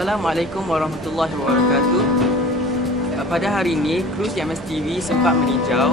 Assalamualaikum warahmatullahi wabarakatuh. Uh, Pada hari ini, kru TMS TV sempat meninjau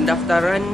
pendaftaran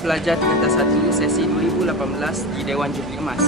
pelajar tingkatan 1 sesi 2018 di Dewan Jubli Emas.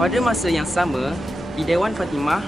Pada masa yang sama, di Dewan Fatimah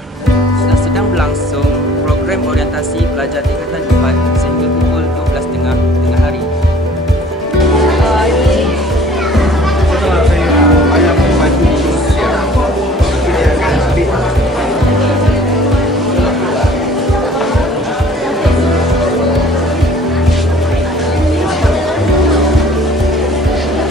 sedang berlangsung program orientasi pelajar tingkatan 4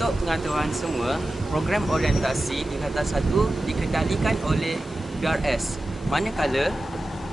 Untuk pengetahuan semua, program orientasi tingkatan 1 dikendalikan oleh BRS. Manakala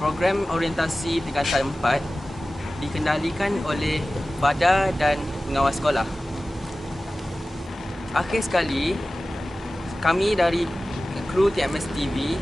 program orientasi tingkatan 4 dikendalikan oleh BADA dan pengawas sekolah. Akhir sekali, kami dari kru TMS TV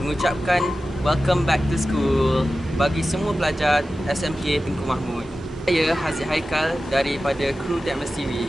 mengucapkan welcome back to school bagi semua pelajar SMK Tengku Mahmud. Saya Haziq Haikal daripada kru TMS TV.